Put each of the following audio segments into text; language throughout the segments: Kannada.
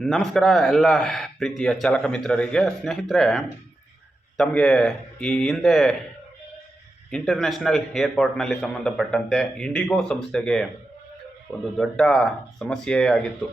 ನಮಸ್ಕಾರ ಎಲ್ಲ ಪ್ರೀತಿಯ ಚಾಲಕ ಮಿತ್ರರಿಗೆ. ಸ್ನೇಹಿತರೆ, ತಮಗೆ ಈ ಹಿಂದೆ ಇಂಟರ್ನ್ಯಾಷನಲ್ ಏರ್ಪೋರ್ಟ್ನಲ್ಲಿ ಸಂಬಂಧಪಟ್ಟಂತೆ ಇಂಡಿಗೋ ಸಂಸ್ಥೆಗೆ ಒಂದು ದೊಡ್ಡ ಸಮಸ್ಯೆಯಾಗಿತ್ತು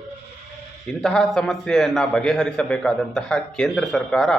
ಇಂತಹ ಸಮಸ್ಯೆಯನ್ನು ಬಗೆಹರಿಸಬೇಕಾದಂತಹ ಕೇಂದ್ರ ಸರ್ಕಾರ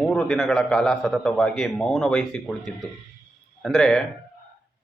ಮೂರು ದಿನಗಳ ಕಾಲ ಸತತವಾಗಿ ಮೌನ ವಹಿಸಿ ಕುಳಿತಿತ್ತು ಅಂದರೆ,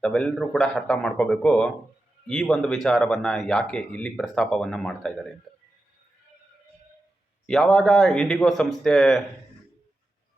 ತಾವೆಲ್ಲರೂ ಕೂಡ ಅರ್ಥ ಮಾಡ್ಕೋಬೇಕು, ಈ ಒಂದು ವಿಚಾರವನ್ನು ಯಾಕೆ ಇಲ್ಲಿ ಪ್ರಸ್ತಾಪವನ್ನು ಮಾಡ್ತಾ ಇದ್ದಾರೆ ಅಂತ. ಯಾವಾಗ ಇಂಡಿಗೋ ಸಂಸ್ಥೆ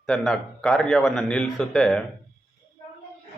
ತನ್ನ ಕಾರ್ಯವನ್ನು ನಿಲ್ಲಿಸುತ್ತೆ,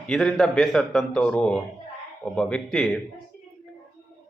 ಇದರಿಂದ ಬೇಸತ್ತಂಥವರು ಒಬ್ಬ ವ್ಯಕ್ತಿ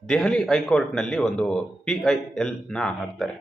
ದೆಹಲಿ ಹೈಕೋರ್ಟ್ನಲ್ಲಿ ಒಂದು ಪಿ ಐ ಎಲ್ನ ಹಾಕ್ತಾರೆ.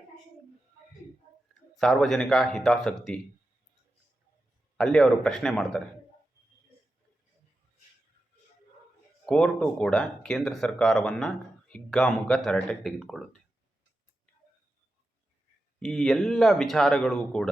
ಸಾರ್ವಜನಿಕ ಹಿತಾಸಕ್ತಿ. ಅಲ್ಲಿ ಅವರು ಪ್ರಶ್ನೆ ಮಾಡ್ತಾರೆ. ಕೋರ್ಟು ಕೂಡ ಕೇಂದ್ರ ಸರ್ಕಾರವನ್ನು ಹಿಗ್ಗಾಮುಗ್ಗ ತರಾಟೆಗೆ ತೆಗೆದುಕೊಳ್ಳುತ್ತೆ. ಈ ಎಲ್ಲ ವಿಚಾರಗಳು ಕೂಡ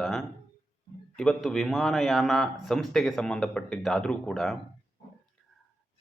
ಇವತ್ತು ವಿಮಾನಯಾನ ಸಂಸ್ಥೆಗೆ ಸಂಬಂಧಪಟ್ಟಿದ್ದಾದರೂ ಕೂಡ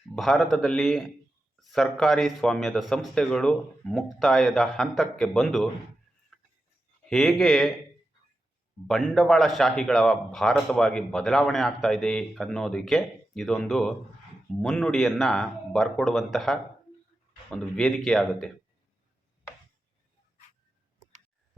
ಭಾರತದಲ್ಲಿ ಸರ್ಕಾರಿ ಸ್ವಾಮ್ಯದ ಸಂಸ್ಥೆಗಳು ಮುಕ್ತಾಯದ ಹಂತಕ್ಕೆ ಬಂದು ಹೇಗೆ ಬಂಡವಾಳಶಾಹಿಗಳ ಭಾರತವಾಗಿ ಬದಲಾವಣೆ ಆಗ್ತಾ ಇದೆ ಅನ್ನೋದಕ್ಕೆ ಇದೊಂದು ಮುನ್ನುಡಿಯನ್ನು ಬರ್ಕೊಡುವಂತಹ ಒಂದು ವೇದಿಕೆಯಾಗುತ್ತೆ.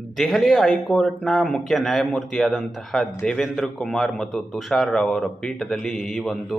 ದೆಹಲಿ ಹೈಕೋರ್ಟ್ನ ಮುಖ್ಯ ನ್ಯಾಯಮೂರ್ತಿಯಾದಂತಹ ದೇವೇಂದ್ರ ಕುಮಾರ್ ಮತ್ತು ತುಷಾರ್ ರಾವ್ ಅವರ ಪೀಠದಲ್ಲಿ ಈ ಒಂದು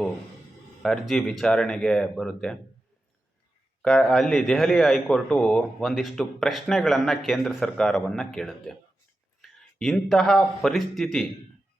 ಅರ್ಜಿ ವಿಚಾರಣೆಗೆ ಬರುತ್ತೆ. ಕ, ಅಲ್ಲಿ ದೆಹಲಿ ಹೈಕೋರ್ಟು ಒಂದಿಷ್ಟು ಪ್ರಶ್ನೆಗಳನ್ನು ಕೇಂದ್ರ ಸರ್ಕಾರವನ್ನು ಕೇಳುತ್ತೆ. ಇಂತಹ ಪರಿಸ್ಥಿತಿ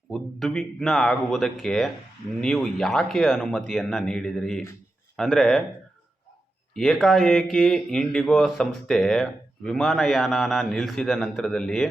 ಉದ್ವಿಗ್ನ ಆಗುವುದಕ್ಕೆ ನೀವು ಯಾಕೆ ಅನುಮತಿಯನ್ನು ನೀಡಿದಿರಿ? ಅಂದರೆ ಏಕಾಏಕಿ ಇಂಡಿಗೋ ಸಂಸ್ಥೆ ವಿಮಾನಯಾನನ ನಿಲ್ಲಿಸಿದ ನಂತರದಲ್ಲಿ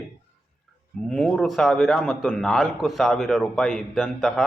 ಮೂರು ಸಾವಿರ ಮತ್ತು ನಾಲ್ಕು ಸಾವಿರ ರೂಪಾಯಿ ಇದ್ದಂತಹ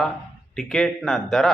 ಟಿಕೆಟ್ನ ದರ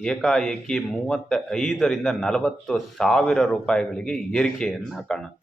ಏಕಾಏಕಿ ಮೂವತ್ತ ಐದರಿಂದ ನಲವತ್ತು ಸಾವಿರ ರೂಪಾಯಿಗಳಿಗೆ ಏರಿಕೆಯನ್ನು ಕಾಣುತ್ತೆ.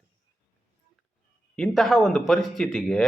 ಇಂತಹ ಒಂದು ಪರಿಸ್ಥಿತಿಗೆ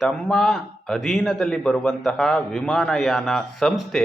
ತಮ್ಮ ಅಧೀನದಲ್ಲಿ ಬರುವಂತಹ ವಿಮಾನಯಾನ ಸಂಸ್ಥೆ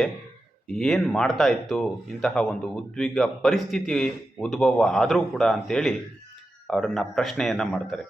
ಏನು ಮಾಡ್ತಾ ಇತ್ತು ಇಂತಹ ಒಂದು ಉದ್ವಿಗ್ನ ಪರಿಸ್ಥಿತಿ ಉದ್ಭವ ಆದರೂ ಕೂಡ ಅಂಥೇಳಿ ಅವರನ್ನು ಪ್ರಶ್ನೆಯನ್ನು ಮಾಡ್ತಾರೆ.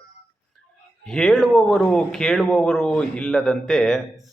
ಹೇಳುವವರು ಕೇಳುವವರು ಇಲ್ಲದಂತೆ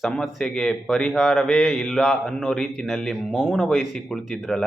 ಸಮಸ್ಯೆಗೆ ಪರಿಹಾರವೇ ಇಲ್ಲ ಅನ್ನೋ ರೀತಿಯಲ್ಲಿ ಮೌನ ವಹಿಸಿ ಕುಳಿತಿದ್ರಲ್ಲ,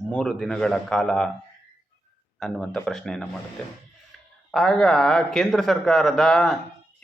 ಮೂರು ದಿನಗಳ ಕಾಲ ಅನ್ನುವಂಥ ಪ್ರಶ್ನೆಯನ್ನು ಮಾಡುತ್ತೆ. ಆಗ ಕೇಂದ್ರ ಸರ್ಕಾರದ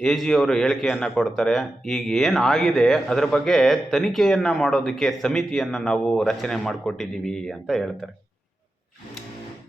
ಎ ಜಿ ಅವರು ಹೇಳಿಕೆಯನ್ನು ಕೊಡ್ತಾರೆ. ಈಗ ಏನು ಆಗಿದೆ ಅದರ ಬಗ್ಗೆ ತನಿಖೆಯನ್ನು ಮಾಡೋದಕ್ಕೆ ಸಮಿತಿಯನ್ನು ನಾವು ರಚನೆ ಮಾಡಿಕೊಟ್ಟಿದ್ದೀವಿ ಅಂತ ಹೇಳ್ತಾರೆ.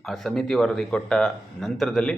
ಆ ಸಮಿತಿ ವರದಿ ಕೊಟ್ಟ ನಂತರದಲ್ಲಿ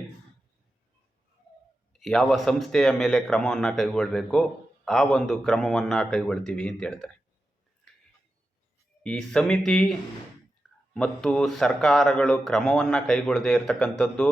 ಯಾವ ಸಂಸ್ಥೆಯ ಮೇಲೆ ಕ್ರಮವನ್ನು ಕೈಗೊಳ್ಳಬೇಕು ಆ ಒಂದು ಕ್ರಮವನ್ನು ಕೈಗೊಳ್ತೀವಿ ಅಂತ ಹೇಳ್ತಾರೆ. ಈ ಸಮಿತಿ ಮತ್ತು ಸರ್ಕಾರಗಳು ಕ್ರಮವನ್ನು ಕೈಗೊಳ್ಳದೇ ಇರತಕ್ಕಂಥದ್ದು,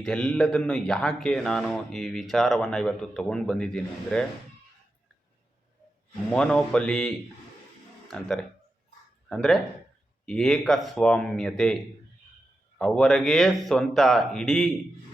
ಇದೆಲ್ಲದನ್ನು ಯಾಕೆ ನಾನು ಈ ವಿಚಾರವನ್ನು ಇವತ್ತು ತಗೊಂಡು ಬಂದಿದ್ದೀನಿ ಅಂದರೆ ಮೊನೋಪಲಿ ಅಂತಾರೆ. ಅಂದರೆ ಏಕಸ್ವಾಮ್ಯತೆ. ಅವರಿಗೆ ಸ್ವಂತ ಇಡೀ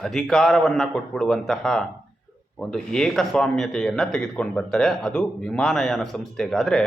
ಅಧಿಕಾರವನ್ನು ಕೊಟ್ಬಿಡುವಂತಹ ಒಂದು ಏಕಸ್ವಾಮ್ಯತೆಯನ್ನು ತೆಗೆದುಕೊಂಡು ಬರ್ತಾರೆ. ಅದು ವಿಮಾನಯಾನ ಸಂಸ್ಥೆಗಾದರೆ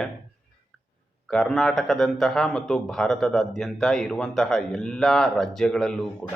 ಕರ್ನಾಟಕದಂತಹ ಮತ್ತು ಭಾರತದಾದ್ಯಂತ ಇರುವಂತಹ ಎಲ್ಲ ರಾಜ್ಯಗಳಲ್ಲೂ ಕೂಡ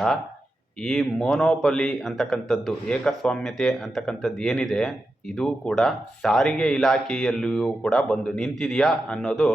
ಈ ಮೋನೋಪಲಿ ಅಂತಕ್ಕಂಥದ್ದು, ಏಕಸ್ವಾಮ್ಯತೆ ಅಂತಕ್ಕಂಥದ್ದು ಏನಿದೆ, ಇದು ಕೂಡ ಸಾರಿಗೆ ಇಲಾಖೆಯಲ್ಲಿಯೂ ಕೂಡ ಬಂದು ನಿಂತಿದೆಯಾ ಅನ್ನೋದು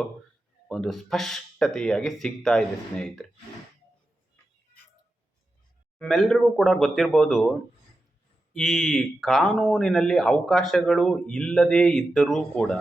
ಒಂದು ಸ್ಪಷ್ಟತೆಯಾಗಿ ಸಿಗ್ತಾ ಇದೆ ಸ್ನೇಹಿತರೆ. ನಮ್ಮೆಲ್ಲರಿಗೂ ಕೂಡ ಗೊತ್ತಿರ್ಬೋದು, ಈ ಕಾನೂನಿನಲ್ಲಿ ಅವಕಾಶಗಳು ಇಲ್ಲದೇ ಇದ್ದರೂ ಕೂಡ,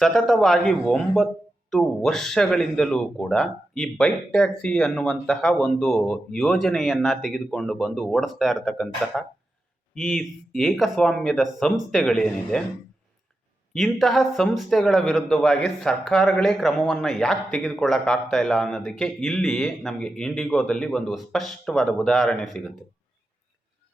ಸತತವಾಗಿ ಒಂಬತ್ತು ವರ್ಷಗಳಿಂದಲೂ ಕೂಡ ಈ ಬೈಕ್ ಟ್ಯಾಕ್ಸಿ ಅನ್ನುವಂತಹ ಒಂದು ಯೋಜನೆಯನ್ನು ತೆಗೆದುಕೊಂಡು ಬಂದು ಓಡಿಸ್ತಾ ಇರತಕ್ಕಂತಹ ಈ ಏಕಸ್ವಾಮ್ಯದ ಸಂಸ್ಥೆಗಳೇನಿದೆ ಇಂತಹ ಸಂಸ್ಥೆಗಳ ವಿರುದ್ಧವಾಗಿ ಸರ್ಕಾರಗಳೇ ಕ್ರಮವನ್ನು ಯಾಕೆ ತೆಗೆದುಕೊಳ್ಳೋಕ್ಕಾಗ್ತಾ ಇಲ್ಲ ಅನ್ನೋದಕ್ಕೆ ಇಲ್ಲಿ ನಮಗೆ ಇಂಡಿಗೋದಲ್ಲಿ ಒಂದು ಸ್ಪಷ್ಟವಾದ ಉದಾಹರಣೆ ಸಿಗುತ್ತೆ.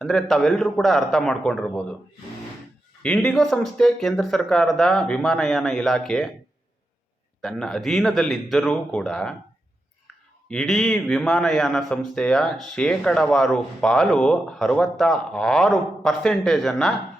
ಅಂದರೆ ತಾವೆಲ್ಲರೂ ಕೂಡ ಅರ್ಥ ಮಾಡ್ಕೊಂಡಿರ್ಬೋದು. ಇಂಡಿಗೋ ಸಂಸ್ಥೆ ಕೇಂದ್ರ ಸರ್ಕಾರದ ವಿಮಾನಯಾನ ಇಲಾಖೆ ತನ್ನ ಅಧೀನದಲ್ಲಿದ್ದರೂ ಕೂಡ ಇಡೀ ವಿಮಾನಯಾನ ಸಂಸ್ಥೆಯ ಶೇಕಡವಾರು ಪಾಲು ಅರವತ್ತ ಆರು ಪರ್ಸೆಂಟೇಜನ್ನು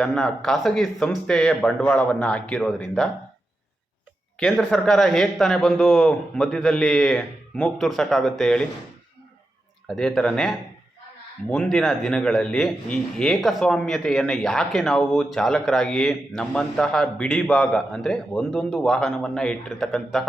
ತನ್ನ ಖಾಸಗಿ ಸಂಸ್ಥೆಯ ಬಂಡವಾಳವನ್ನು ಹಾಕಿರೋದ್ರಿಂದ ಕೇಂದ್ರ ಸರ್ಕಾರ ಹೇಗೆ ತಾನೇ ಬಂದು ಮಧ್ಯದಲ್ಲಿ ಮೂಗು ತೂರ್ಸೋಕ್ಕಾಗುತ್ತೆ ಹೇಳಿ? ಅದೇ ಥರನೇ ಮುಂದಿನ ದಿನಗಳಲ್ಲಿ ಈ ಏಕಸ್ವಾಮ್ಯತೆಯನ್ನು ಯಾಕೆ ನಾವು ಚಾಲಕರಾಗಿ ನಮ್ಮಂತಹ ಬಿಡಿ ಭಾಗ ಅಂದರೆ ಒಂದೊಂದು ವಾಹನವನ್ನು ಇಟ್ಟಿರ್ತಕ್ಕಂತಹ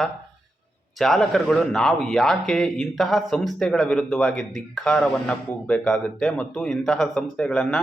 ಚಾಲಕರುಗಳು ನಾವು ಯಾಕೆ ಇಂತಹ ಸಂಸ್ಥೆಗಳ ವಿರುದ್ಧವಾಗಿ ಧಿಕ್ಕಾರವನ್ನು ಕೂಗಬೇಕಾಗುತ್ತೆ ಮತ್ತು ಇಂತಹ ಸಂಸ್ಥೆಗಳನ್ನು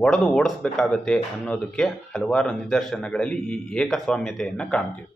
ಒಡೆದು ಓಡಿಸ್ಬೇಕಾಗುತ್ತೆ ಅನ್ನೋದಕ್ಕೆ ಹಲವಾರು ನಿದರ್ಶನಗಳಲ್ಲಿ ಈ ಏಕಸ್ವಾಮ್ಯತೆಯನ್ನು ಕಾಣ್ತೀವಿ.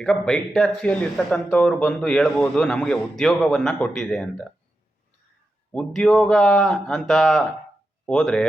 ಈಗ ಬೈಕ್ ಟ್ಯಾಕ್ಸಿಯಲ್ಲಿ ಇರ್ತಕ್ಕಂಥವ್ರು ಬಂದು ಹೇಳ್ಬೋದು, ನಮಗೆ ಉದ್ಯೋಗವನ್ನು ಕೊಟ್ಟಿದೆ ಅಂತ. ಉದ್ಯೋಗ ಅಂತ ಹೋದರೆ,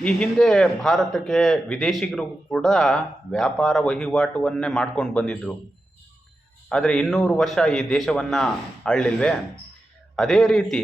ಈ ಹಿಂದೆ ಭಾರತಕ್ಕೆ ವಿದೇಶಿಗರು ಕೂಡ ವ್ಯಾಪಾರ ವಹಿವಾಟುವನ್ನೇ ಮಾಡ್ಕೊಂಡು ಬಂದಿದ್ದರು ಆದರೆ ಇನ್ನೂರು ವರ್ಷ ಈ ದೇಶವನ್ನು ಆಳಲಿಲ್ವೇ ಅದೇ ರೀತಿ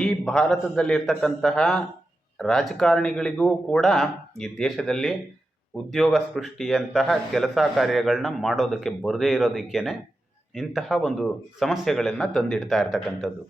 ಈ ಭಾರತದಲ್ಲಿರ್ತಕ್ಕಂತಹ ರಾಜಕಾರಣಿಗಳಿಗೂ ಕೂಡ ಈ ದೇಶದಲ್ಲಿ ಉದ್ಯೋಗ ಸೃಷ್ಟಿಯಂತಹ ಕೆಲಸ ಕಾರ್ಯಗಳನ್ನ ಮಾಡೋದಕ್ಕೆ ಬರದೇ ಇರೋದಕ್ಕೇನೆ ಇಂತಹ ಒಂದು ಸಮಸ್ಯೆಗಳನ್ನು ತಂದಿಡ್ತಾ ಇರ್ತಕ್ಕಂಥದ್ದು.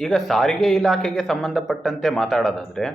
ಈಗ ಸಾರಿಗೆ ಇಲಾಖೆಗೆ ಸಂಬಂಧಪಟ್ಟಂತೆ ಮಾತಾಡೋದಾದರೆ,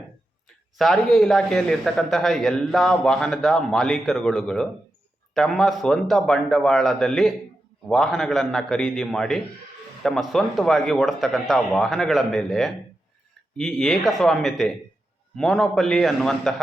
ಸಾರಿಗೆ ಇಲಾಖೆಯಲ್ಲಿ ಇರ್ತಕ್ಕಂತಹ ಎಲ್ಲ ವಾಹನದ ಮಾಲೀಕರುಗಳು ತಮ್ಮ ಸ್ವಂತ ಬಂಡವಾಳದಲ್ಲಿ ವಾಹನಗಳನ್ನು ಖರೀದಿ ಮಾಡಿ ತಮ್ಮ ಸ್ವಂತವಾಗಿ ಓಡಿಸ್ತಕ್ಕಂಥ ವಾಹನಗಳ ಮೇಲೆ ಈ ಏಕಸ್ವಾಮ್ಯತೆ ಮೋನೋಪಲ್ಲಿ ಅನ್ನುವಂತಹ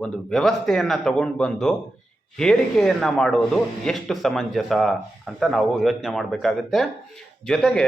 ಒಂದು ವ್ಯವಸ್ಥೆಯನ್ನು ತಗೊಂಡು ಬಂದು ಹೇರಿಕೆಯನ್ನು ಮಾಡೋದು ಎಷ್ಟು ಸಮಂಜಸ ಅಂತ ನಾವು ಯೋಚನೆ ಮಾಡಬೇಕಾಗುತ್ತೆ. ಜೊತೆಗೆ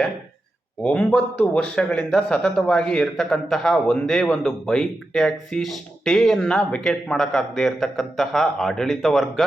ಒಂಬತ್ತು ವರ್ಷಗಳಿಂದ ಸತತವಾಗಿ ಇರತಕ್ಕಂತಹ ಒಂದೇ ಒಂದು ಬೈಕ್, ಟ್ಯಾಕ್ಸಿ ಸ್ಟೇಯನ್ನು ವಿಕೆಟ್ ಮಾಡೋಕ್ಕಾಗದೇ ಇರತಕ್ಕಂತಹ ಆಡಳಿತ ವರ್ಗ,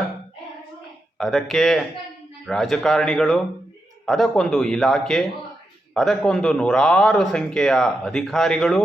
ಅದಕ್ಕೆ ರಾಜಕಾರಣಿಗಳು, ಅದಕ್ಕೊಂದು ಇಲಾಖೆ ಅದಕ್ಕೊಂದು ನೂರಾರು ಸಂಖ್ಯೆಯ ಅಧಿಕಾರಿಗಳು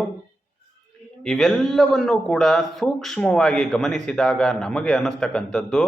ಇವೆಲ್ಲವನ್ನು ಕೂಡ ಸೂಕ್ಷ್ಮವಾಗಿ ಗಮನಿಸಿದಾಗ ನಮಗೆ ಅನ್ನಿಸ್ತಕ್ಕಂಥದ್ದು,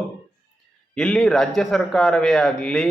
ಇಲ್ಲಿ ರಾಜ್ಯ ಸರ್ಕಾರವೇ ಆಗಲಿ,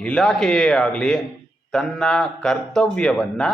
ಇಲಾಖೆಯೇ ಆಗಲಿ ತನ್ನ ಕರ್ತವ್ಯವನ್ನು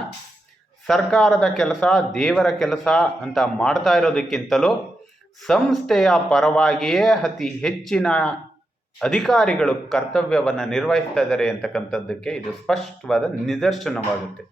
ಸರ್ಕಾರದ ಕೆಲಸ, ದೇವರ ಕೆಲಸ ಅಂತ ಮಾಡ್ತಾ ಇರೋದಕ್ಕಿಂತಲೂ ಸಂಸ್ಥೆಯ ಪರವಾಗಿಯೇ ಅತಿ ಹೆಚ್ಚಿನ ಅಧಿಕಾರಿಗಳು ಕರ್ತವ್ಯವನ್ನು ನಿರ್ವಹಿಸ್ತಾ ಇದ್ದಾರೆ ಅಂತಕ್ಕಂಥದ್ದಕ್ಕೆ ಇದು ಸ್ಪಷ್ಟವಾದ ನಿದರ್ಶನವಾಗುತ್ತೆ.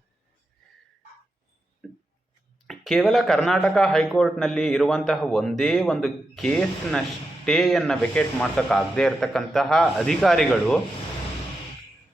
ಕೇವಲ ಕರ್ನಾಟಕ ಹೈಕೋರ್ಟ್ನಲ್ಲಿ ಇರುವಂತಹ ಒಂದೇ ಒಂದು ಕೇಸ್ನ ಸ್ಟೇಯನ್ನು ವೆಕೇಟ್ ಮಾಡ್ಸೋಕ್ಕಾಗದೇ ಇರತಕ್ಕಂತಹ ಅಧಿಕಾರಿಗಳು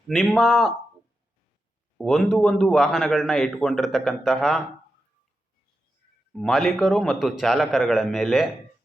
ನಿಮ್ಮ ಒಂದು ಒಂದು ವಾಹನಗಳನ್ನ ಇಟ್ಕೊಂಡಿರ್ತಕ್ಕಂತಹ ಮಾಲೀಕರು ಮತ್ತು ಚಾಲಕರುಗಳ ಮೇಲೆ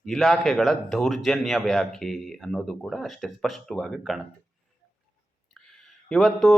ಇಲಾಖೆಗಳ ದೌರ್ಜನ್ಯ ವ್ಯಾಖ್ಯೆ ಅನ್ನೋದು ಕೂಡ ಅಷ್ಟೇ ಸ್ಪಷ್ಟವಾಗಿ ಕಾಣುತ್ತೆ. ಇವತ್ತು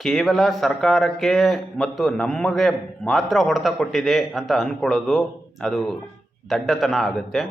ಕೇವಲ ಸರ್ಕಾರಕ್ಕೆ ಮತ್ತು ನಮಗೆ ಮಾತ್ರ ಹೊಡೆತ ಕೊಟ್ಟಿದೆ ಅಂತ ಅಂದ್ಕೊಳ್ಳೋದು ಅದು ದಡ್ಡತನ ಆಗುತ್ತೆ.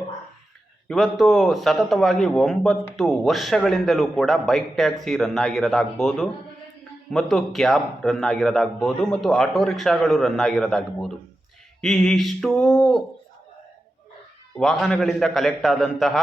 ಇವತ್ತು ಸತತವಾಗಿ ಒಂಬತ್ತು ವರ್ಷಗಳಿಂದಲೂ ಕೂಡ ಬೈಕ್ ಟ್ಯಾಕ್ಸಿ ರನ್ ಆಗಿರೋದಾಗ್ಬೋದು ಮತ್ತು ಕ್ಯಾಬ್ ರನ್ ಆಗಿರೋದಾಗ್ಬೋದು ಮತ್ತು ಆಟೋ ರಿಕ್ಷಾಗಳು ರನ್ ಆಗಿರೋದಾಗ್ಬೋದು. ಈ ಇಷ್ಟೂ ವಾಹನಗಳಿಂದ ಕಲೆಕ್ಟ್ ಆದಂತಹ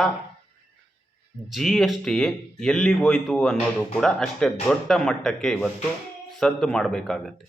ಜಿ ಎಸ್ ಟಿ ಎಲ್ಲಿಗೆ ಹೋಯಿತು ಅನ್ನೋದು ಕೂಡ ಅಷ್ಟೇ ದೊಡ್ಡ ಮಟ್ಟಕ್ಕೆ ಇವತ್ತು ಸದ್ದು ಮಾಡಬೇಕಾಗತ್ತೆ.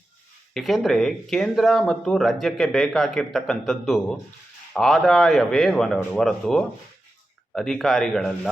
ಏಕೆಂದರೆ ಕೇಂದ್ರ ಮತ್ತು ರಾಜ್ಯಕ್ಕೆ ಬೇಕಾಗಿರ್ತಕ್ಕಂಥದ್ದು ಆದಾಯವೇ ಹೊರತು ಅಧಿಕಾರಿಗಳಲ್ಲ.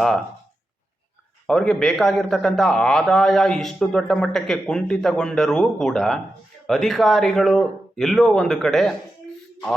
ಅವರಿಗೆ ಬೇಕಾಗಿರ್ತಕ್ಕಂಥ ಆದಾಯ ಇಷ್ಟು ದೊಡ್ಡ ಮಟ್ಟಕ್ಕೆ ಕುಂಠಿತಗೊಂಡರೂ ಕೂಡ ಅಧಿಕಾರಿಗಳು ಎಲ್ಲೋ ಒಂದು ಕಡೆ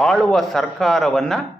ಆಳುವ ಸರ್ಕಾರವನ್ನು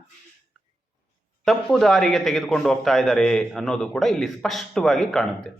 ತಪ್ಪು ದಾರಿಗೆ ತೆಗೆದುಕೊಂಡು ಹೋಗ್ತಾ ಇದ್ದಾರೆ ಅನ್ನೋದು ಕೂಡ ಇಲ್ಲಿ ಸ್ಪಷ್ಟವಾಗಿ ಕಾಣುತ್ತೆ.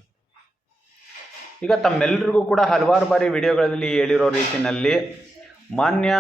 ಈಗ ತಮ್ಮೆಲ್ಲರಿಗೂ ಕೂಡ ಹಲವಾರು ಬಾರಿ ವಿಡಿಯೋಗಳಲ್ಲಿ ಹೇಳಿರೋ ರೀತಿಯಲ್ಲಿ ಮಾನ್ಯ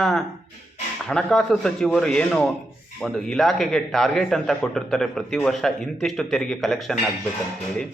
ಹಣಕಾಸು ಸಚಿವರು ಏನು ಒಂದು ಇಲಾಖೆಗೆ ಟಾರ್ಗೆಟ್ ಅಂತ ಕೊಟ್ಟಿರ್ತಾರೆ, ಪ್ರತಿ ವರ್ಷ ಇಂತಿಷ್ಟು ತೆರಿಗೆ ಕಲೆಕ್ಷನ್ ಆಗಬೇಕಂತೇಳಿ.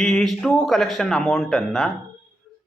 ಈ ಇಷ್ಟು ಕಲೆಕ್ಷನ್ ಅಮೌಂಟನ್ನು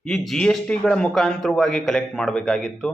ಈ ಜಿ ಎಸ್ ಟಿಗಳ ಮುಖಾಂತರವಾಗಿ ಕಲೆಕ್ಟ್ ಮಾಡಬೇಕಾಗಿತ್ತು.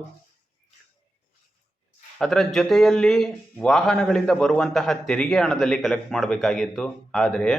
ಅದರ ಜೊತೆಯಲ್ಲಿ ವಾಹನಗಳಿಂದ ಬರುವಂತಹ ತೆರಿಗೆ ಹಣದಲ್ಲಿ ಕಲೆಕ್ಟ್ ಮಾಡಬೇಕಾಗಿತ್ತು. ಆದರೆ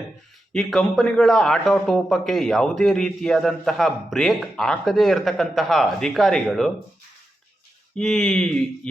ಈ ಕಂಪನಿಗಳ ಆಟೋಟೋಪಕ್ಕೆ ಯಾವುದೇ ರೀತಿಯಾದಂತಹ ಬ್ರೇಕ್ ಹಾಕದೇ ಇರತಕ್ಕಂತಹ ಅಧಿಕಾರಿಗಳು ಈ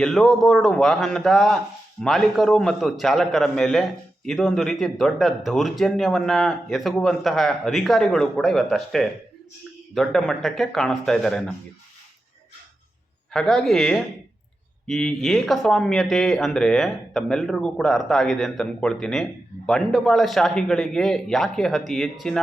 ಎಲ್ಲೋ ಬೋರ್ಡ್ ವಾಹನದ ಮಾಲೀಕರು ಮತ್ತು ಚಾಲಕರ ಮೇಲೆ ಇದೊಂದು ರೀತಿ ದೊಡ್ಡ ದೌರ್ಜನ್ಯವನ್ನು ಎಸಗುವಂತಹ ಅಧಿಕಾರಿಗಳು ಕೂಡ ಇವತ್ತಷ್ಟೇ ದೊಡ್ಡ ಮಟ್ಟಕ್ಕೆ ಕಾಣಿಸ್ತಾ ಇದ್ದಾರೆ ನಮಗೆ. ಹಾಗಾಗಿ ಈ ಏಕಸ್ವಾಮ್ಯತೆ ಅಂದರೆ ತಮ್ಮೆಲ್ಲರಿಗೂ ಕೂಡ ಅರ್ಥ ಆಗಿದೆ ಅಂತ ಅಂದ್ಕೊಳ್ತೀನಿ ಬಂಡವಾಳಶಾಹಿಗಳಿಗೆ ಯಾಕೆ ಅತಿ ಹೆಚ್ಚಿನ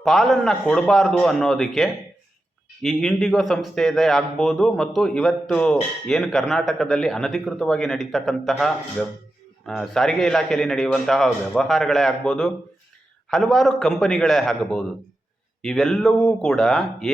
ಪಾಲನ್ನು ಕೊಡಬಾರ್ದು ಅನ್ನೋದಕ್ಕೆ ಈ ಇಂಡಿಗೋ ಸಂಸ್ಥೆಯದೇ ಆಗ್ಬೋದು ಮತ್ತು ಇವತ್ತು ಏನು ಕರ್ನಾಟಕದಲ್ಲಿ ಅನಧಿಕೃತವಾಗಿ ನಡೀತಕ್ಕಂತಹ ವ್ಯವ ಸಾರಿಗೆ ಇಲಾಖೆಯಲ್ಲಿ ನಡೆಯುವಂತಹ ವ್ಯವಹಾರಗಳೇ ಆಗ್ಬೋದು, ಹಲವಾರು ಕಂಪನಿಗಳೇ ಆಗಬಹುದು ಇವೆಲ್ಲವೂ ಕೂಡ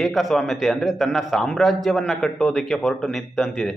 ಏಕಸ್ವಾಮ್ಯತೆ ಅಂದರೆ ತನ್ನ ಸಾಮ್ರಾಜ್ಯವನ್ನು ಕಟ್ಟೋದಕ್ಕೆ ಹೊರಟು ನಿಂತಂತಿದೆ.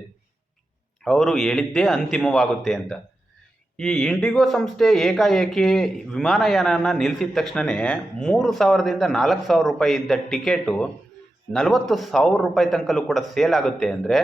ಅವರು ಹೇಳಿದ್ದೇ ಅಂತಿಮವಾಗುತ್ತೆ ಅಂತ. ಈ ಇಂಡಿಗೋ ಸಂಸ್ಥೆ ಏಕಾಏಕಿ ವಿಮಾನಯಾನನ ನಿಲ್ಲಿಸಿದ ತಕ್ಷಣವೇ ಮೂರು ಸಾವಿರದಿಂದ ನಾಲ್ಕು ಸಾವಿರ ರೂಪಾಯಿ ಇದ್ದ ಟಿಕೆಟು ನಲವತ್ತು ಸಾವಿರ ರೂಪಾಯಿ ತನಕಲೂ ಕೂಡ ಸೇಲ್ ಆಗುತ್ತೆ ಅಂದರೆ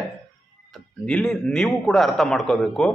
ಇಲ್ಲಿ ನೀವು ಕೂಡ ಅರ್ಥ ಮಾಡ್ಕೋಬೇಕು.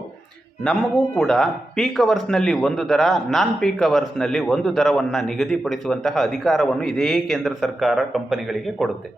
ನಮಗೂ ಕೂಡ ಪೀಕ್ ಅವರ್ಸ್ನಲ್ಲಿ ಒಂದು ದರ, ನಾನ್ ಪೀಕ್ ಅವರ್ಸ್ನಲ್ಲಿ ಒಂದು ದರವನ್ನು ನಿಗದಿಪಡಿಸುವಂತಹ ಅಧಿಕಾರವನ್ನು ಇದೇ ಕೇಂದ್ರ ಸರ್ಕಾರ ಕಂಪನಿಗಳಿಗೆ ಕೊಡುತ್ತೆ.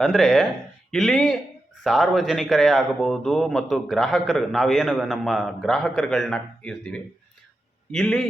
ಅಂದರೆ ಇಲ್ಲಿ ಸಾರ್ವಜನಿಕರೇ ಆಗಬಹುದು ಮತ್ತು ಗ್ರಾಹಕರು, ನಾವೇನು ನಮ್ಮ ಗ್ರಾಹಕರುಗಳನ್ನ ಇರ್ತೀವಿ. ಇಲ್ಲಿ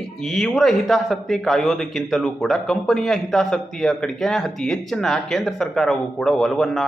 ಇವರ ಹಿತಾಸಕ್ತಿ ಕಾಯೋದಕ್ಕಿಂತಲೂ ಕೂಡ ಕಂಪನಿಯ ಹಿತಾಸಕ್ತಿಯ ಕಡೆಗೆ ಅತಿ ಹೆಚ್ಚಿನ ಕೇಂದ್ರ ಸರ್ಕಾರವು ಕೂಡ ಒಲವನ್ನು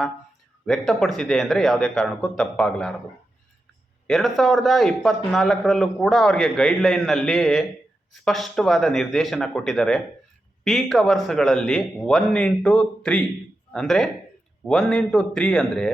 ವ್ಯಕ್ತಪಡಿಸಿದೆ ಅಂದರೆ ಯಾವುದೇ ಕಾರಣಕ್ಕೂ ತಪ್ಪಾಗಲಾರದು. ಎರಡು ಸಾವಿರದ ಇಪ್ಪತ್ನಾಲ್ಕರಲ್ಲೂ ಕೂಡ ಅವ್ರಿಗೆ ಗೈಡ್ಲೈನ್ನಲ್ಲಿ ಸ್ಪಷ್ಟವಾದ ನಿರ್ದೇಶನ ಕೊಟ್ಟಿದ್ದಾರೆ. ಪೀಕ್ ಅವರ್ಸ್ಗಳಲ್ಲಿ ಒನ್ ಇಂಟು ತ್ರೀ ಅಂದರೆ, ಒನ್ ಇಂಟು ತ್ರೀ ಅಂದರೆ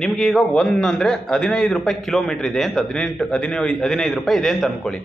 ನಿಮಗೀಗ ಒಂದು ಅಂದರೆ ಹದಿನೈದು ರೂಪಾಯಿ ಕಿಲೋಮೀಟ್ರ್ ಇದೆ ಅಂತ, ಹದಿನೆಂಟು, ಹದಿನೈದು ಹದಿನೈದು ರೂಪಾಯಿ ಇದೆ ಅಂತ ಅಂದ್ಕೊಳ್ಳಿ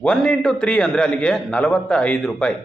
ಒನ್ ಇಂಟು ತ್ರೀ ಅಂದರೆ ಅಲ್ಲಿಗೆ ನಲವತ್ತ ಐದು ರೂಪಾಯಿ.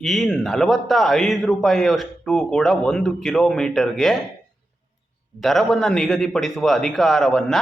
ಈ ನಲವತ್ತ ಐದು ರೂಪಾಯಿಯಷ್ಟು ಕೂಡ ಒಂದು ಕಿಲೋಮೀಟರ್ಗೆ ದರವನ್ನು ನಿಗದಿಪಡಿಸುವ ಅಧಿಕಾರವನ್ನು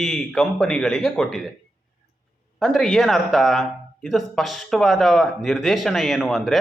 ಈ ಕಂಪನಿಗಳಿಗೆ ಕೊಟ್ಟಿದೆ. ಅಂದರೆ ಏನರ್ಥ ಇದು ಸ್ಪಷ್ಟವಾದ ನಿರ್ದೇಶನ ಏನು ಅಂದರೆ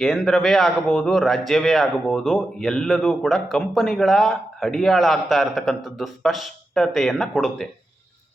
ಕೇಂದ್ರವೇ ಆಗಬಹುದು, ರಾಜ್ಯವೇ ಆಗಬಹುದು, ಎಲ್ಲದೂ ಕೂಡ ಕಂಪನಿಗಳ ಅಡಿಯಾಳಾಗ್ತಾ ಇರತಕ್ಕಂಥದ್ದು ಸ್ಪಷ್ಟತೆಯನ್ನು ಕೊಡುತ್ತೆ.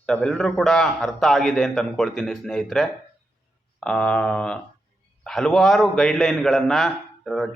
ತಾವೆಲ್ಲರೂ ಕೂಡ ಅರ್ಥ ಆಗಿದೆ ಅಂತ ಅಂದ್ಕೊಳ್ತೀನಿ ಸ್ನೇಹಿತರೆ. ಹಲವಾರು ಗೈಡ್ಲೈನ್ಗಳನ್ನು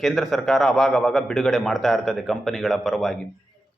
ಕೇಂದ್ರ ಸರ್ಕಾರ ಅವಾಗ ಅವಾಗ ಬಿಡುಗಡೆ ಮಾಡ್ತಾ ಇರ್ತದೆ ಕಂಪನಿಗಳ ಪರವಾಗಿ.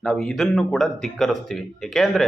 ನಾವು ಇದನ್ನು ಕೂಡ ಧಿಕ್ಕರಿಸ್ತೀವಿ. ಏಕೆಂದರೆ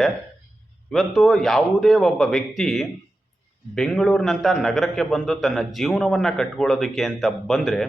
ಇವತ್ತು ಯಾವುದೇ ಒಬ್ಬ ವ್ಯಕ್ತಿ ಬೆಂಗಳೂರಿನಂಥ ನಗರಕ್ಕೆ ಬಂದು ತನ್ನ ಜೀವನವನ್ನು ಕಟ್ಕೊಳ್ಳೋದಕ್ಕೆ ಅಂತ ಬಂದರೆ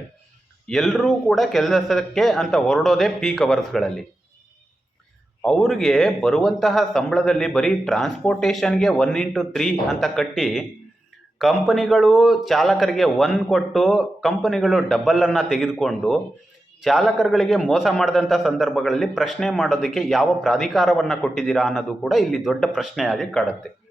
ಎಲ್ಲರೂ ಕೂಡ ಕೆಲಸಕ್ಕೆ ಅಂತ ಹೊರಡೋದೇ ಪೀಕ್ ಅವರ್ಸ್ಗಳಲ್ಲಿ ಅವ್ರಿಗೆ ಬರುವಂತಹ ಸಂಬಳದಲ್ಲಿ ಬರೀ ಟ್ರಾನ್ಸ್ಪೋರ್ಟೇಷನ್ಗೆ ಒನ್ ಇಂಟು ತ್ರೀ ಅಂತ ಕಟ್ಟಿ ಕಂಪನಿಗಳು ಚಾಲಕರಿಗೆ ಒನ್ ಕೊಟ್ಟು ಕಂಪನಿಗಳು ಡಬ್ಬಲನ್ನು ತೆಗೆದುಕೊಂಡು ಚಾಲಕರುಗಳಿಗೆ ಮೋಸ ಮಾಡಿದಂಥ ಸಂದರ್ಭಗಳಲ್ಲಿ ಪ್ರಶ್ನೆ ಮಾಡೋದಕ್ಕೆ ಯಾವ ಪ್ರಾಧಿಕಾರವನ್ನು ಕೊಟ್ಟಿದ್ದೀರಾ ಅನ್ನೋದು ಕೂಡ ಇಲ್ಲಿ ದೊಡ್ಡ ಪ್ರಶ್ನೆಯಾಗಿ ಕಾಡುತ್ತೆ.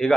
ಈಗ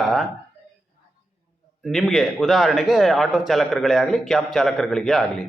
ನಿಮಗೆ ಉದಾಹರಣೆಗೆ ಆಟೋ ಚಾಲಕರುಗಳೇ ಆಗಲಿ, ಕ್ಯಾಬ್ ಚಾಲಕರುಗಳಿಗೆ ಆಗಲಿ.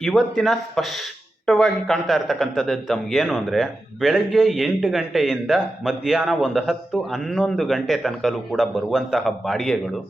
ಇವತ್ತಿನ ಸ್ಪಷ್ಟವಾಗಿ ಕಾಣ್ತಾ ಇರ್ತಕ್ಕಂಥದ್ದು ತಮಗೇನು ಅಂದರೆ, ಬೆಳಗ್ಗೆ ಎಂಟು ಗಂಟೆಯಿಂದ ಮಧ್ಯಾಹ್ನ ಒಂದು ಹತ್ತು ಹನ್ನೊಂದು ಗಂಟೆ ತನಕಲೂ ಕೂಡ ಬರುವಂತಹ ಬಾಡಿಗೆಗಳು,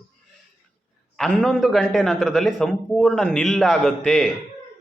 ಹನ್ನೊಂದು ಗಂಟೆ ನಂತರದಲ್ಲಿ ಸಂಪೂರ್ಣ ನಿಲ್ಲಾಗುತ್ತೆ.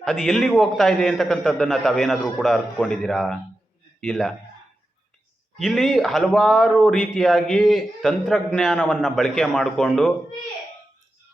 ಅದು ಎಲ್ಲಿಗೆ ಹೋಗ್ತಾ ಇದೆ ಅಂತಕ್ಕಂಥದ್ದನ್ನು ತಾವೇನಾದರೂ ಕೂಡ ಅರ್ಥಕೊಂಡಿದ್ದೀರಾ ಇಲ್ಲ. ಇಲ್ಲಿ ಹಲವಾರು ರೀತಿಯಾಗಿ ತಂತ್ರಜ್ಞಾನವನ್ನು ಬಳಕೆ ಮಾಡಿಕೊಂಡು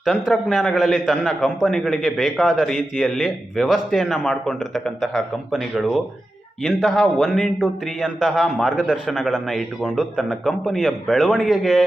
ತಂತ್ರಜ್ಞಾನಗಳಲ್ಲಿ ತನ್ನ ಕಂಪನಿಗಳಿಗೆ ಬೇಕಾದ ರೀತಿಯಲ್ಲಿ ವ್ಯವಸ್ಥೆಯನ್ನು ಮಾಡಿಕೊಂಡಿರ್ತಕ್ಕಂತಹ ಕಂಪನಿಗಳು ಇಂತಹ ಒನ್ ಇಂಟು ತ್ರೀ ಅಂತಹ ಮಾರ್ಗದರ್ಶನಗಳನ್ನು ಇಟ್ಟುಕೊಂಡು ತನ್ನ ಕಂಪನಿಯ ಬೆಳವಣಿಗೆಗೆ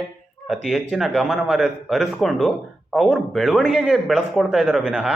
ಅತಿ ಹೆಚ್ಚಿನ ಗಮನ ಹರಿಸ್- ಹರಿಸ್ಕೊಂಡು ಅವರು ಬೆಳವಣಿಗೆಗೆ ಬೆಳೆಸ್ಕೊಳ್ತಾ ಇದ್ದಾರೆ ವಿನಃ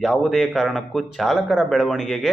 ಯಾವುದೇ ಕಾರಣಕ್ಕೂ ಚಾಲಕರ ಬೆಳವಣಿಗೆಗೆ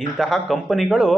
ಇಂತಹ ಕಂಪನಿಗಳು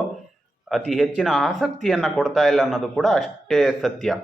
ಅತಿ ಹೆಚ್ಚಿನ ಆಸಕ್ತಿಯನ್ನು ಕೊಡ್ತಾ ಇಲ್ಲ ಅನ್ನೋದು ಕೂಡ ಅಷ್ಟೇ ಸತ್ಯ.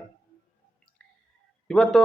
ಇವತ್ತು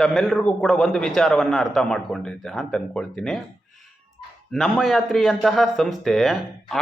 ತಮ್ಮೆಲ್ಲರಿಗೂ ಕೂಡ ಒಂದು ವಿಚಾರವನ್ನು ಅರ್ಥ ಮಾಡ್ಕೊಂಡಿದ್ದೆ ಅಂತ ಅಂದ್ಕೊಳ್ತೀನಿ ನಮ್ಮ ಯಾತ್ರಿಯಂತಹ ಸಂಸ್ಥೆ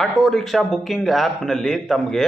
ಆಟೋ ರಿಕ್ಷಾ ಬುಕ್ಕಿಂಗ್ ಆ್ಯಪ್ನಲ್ಲಿ ತಮಗೆ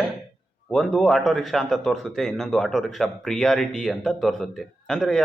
ಒಂದು ಆಟೋ ರಿಕ್ಷಾ ಅಂತ ತೋರಿಸುತ್ತೆ, ಇನ್ನೊಂದು ಆಟೋ ರಿಕ್ಷಾ ಪ್ರಿಯಾರಿಟಿ ಅಂತ ತೋರಿಸುತ್ತೆ. ಅಂದರೆ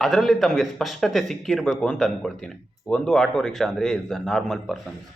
ಅದರಲ್ಲಿ ತಮಗೆ ಸ್ಪಷ್ಟತೆ ಸಿಕ್ಕಿರಬೇಕು ಅಂತ ಅಂದ್ಕೊಳ್ತೀನಿ ಒಂದು ಆಟೋ ರಿಕ್ಷಾ ಅಂದರೆ is the normal persons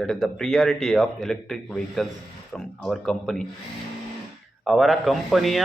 that is the priority of electric vehicles from our company ಅವರ ಕಂಪನಿಯ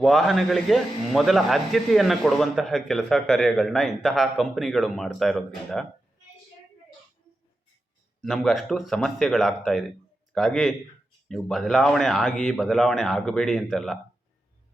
ವಾಹನಗಳಿಗೆ ಮೊದಲ ಆದ್ಯತೆಯನ್ನು ಕೊಡುವಂತಹ ಕೆಲಸ ಕಾರ್ಯಗಳನ್ನ ಇಂತಹ ಕಂಪನಿಗಳು ಮಾಡ್ತಾ ಇರೋದ್ರಿಂದ ನಮಗಷ್ಟು ಸಮಸ್ಯೆಗಳಾಗ್ತಾ ಇದೆ. ಹಾಗಾಗಿ ನೀವು ಬದಲಾವಣೆ ಆಗಿ, ಬದಲಾವಣೆ ಆಗಬೇಡಿ ಅಂತಲ್ಲ.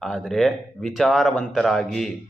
ಆದರೆ ವಿಚಾರವಂತರಾಗಿ,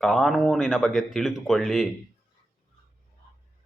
ಕಾನೂನಿನ ಬಗ್ಗೆ ತಿಳಿದುಕೊಳ್ಳಿ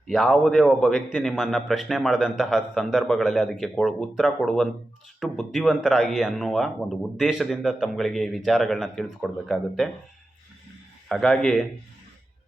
ಯಾವುದೇ ಒಬ್ಬ ವ್ಯಕ್ತಿ ನಿಮ್ಮನ್ನು ಪ್ರಶ್ನೆ ಮಾಡಿದಂತಹ ಸಂದರ್ಭಗಳಲ್ಲಿ ಅದಕ್ಕೆ ಕೊ, ಉತ್ತರ ಕೊಡುವಷ್ಟು ಬುದ್ಧಿವಂತರಾಗಿ ಅನ್ನುವ ಒಂದು ಉದ್ದೇಶದಿಂದ ತಮ್ಮಗಳಿಗೆ ವಿಚಾರಗಳನ್ನ ತಿಳಿಸ್ಕೊಡ್ಬೇಕಾಗುತ್ತೆ. ಹಾಗಾಗಿ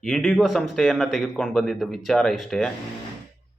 ಇಂಡಿಗೋ ಸಂಸ್ಥೆಯನ್ನು ತೆಗೆದುಕೊಂಡು ಬಂದಿದ್ದ ವಿಚಾರ ಇಷ್ಟೇ.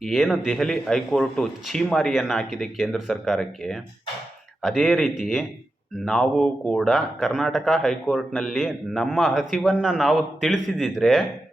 ಏನು ದೆಹಲಿ ಹೈಕೋರ್ಟು ಛೀಮಾರಿಯನ್ನು ಹಾಕಿದೆ ಕೇಂದ್ರ ಸರ್ಕಾರಕ್ಕೆ, ಅದೇ ರೀತಿ ನಾವು ಕೂಡ ಕರ್ನಾಟಕ ಹೈಕೋರ್ಟ್ನಲ್ಲಿ ನಮ್ಮ ಹಸಿವನ್ನು ನಾವು ತಿಳಿಸಿದಿದ್ರೆ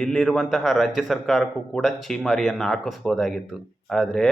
ಇಲ್ಲಿರುವಂತಹ ರಾಜ್ಯ ಸರ್ಕಾರಕ್ಕೂ ಕೂಡ ಚೀಮಾರಿಯನ್ನು ಹಾಕಿಸ್ಬೋದಾಗಿತ್ತು. ಆದರೆ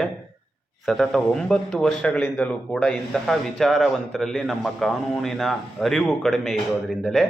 ಸತತ ಒಂಬತ್ತು ವರ್ಷಗಳಿಂದಲೂ ಕೂಡ ಇಂತಹ ವಿಚಾರವಂತರಲ್ಲಿ ನಮ್ಮ ಕಾನೂನಿನ ಅರಿವು ಕಡಿಮೆ ಇರೋದರಿಂದಲೇ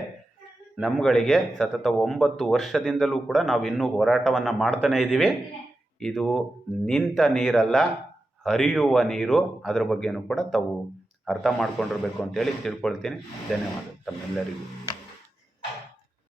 ನಮ್ಗಳಿಗೆ ಸತತ ಒಂಬತ್ತು ವರ್ಷದಿಂದಲೂ ಕೂಡ ನಾವು ಇನ್ನೂ ಹೋರಾಟವನ್ನು ಮಾಡ್ತಾನೇ ಇದ್ದೀವಿ ಇದು ನಿಂತ ನೀರಲ್ಲ, ಹರಿಯುವ ನೀರು. ಅದರ ಬಗ್ಗೆನೂ ಕೂಡ ತಾವು ಅರ್ಥ ಮಾಡ್ಕೊಂಡಿರ್ಬೇಕು ಅಂತೇಳಿ ತಿಳ್ಕೊಳ್ತೀನಿ. ಧನ್ಯವಾದ ತಮ್ಮೆಲ್ಲರಿಗೂ.